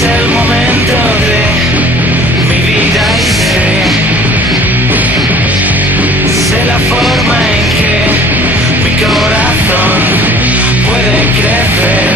Es el momento de mi vida y sé, sé la forma en que mi corazón puede crecer.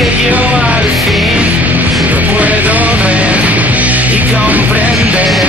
Que yo al fin lo puedo ver y comprender.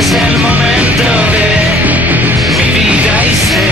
Es el momento de mi vida y sé,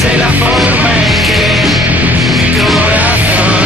sé la forma en que mi corazón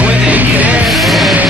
puede crecer.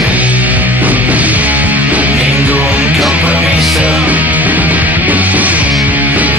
Ningún compromiso,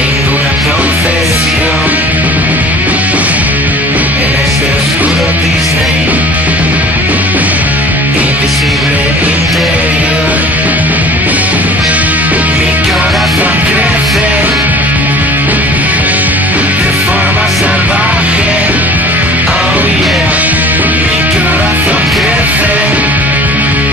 ninguna concesión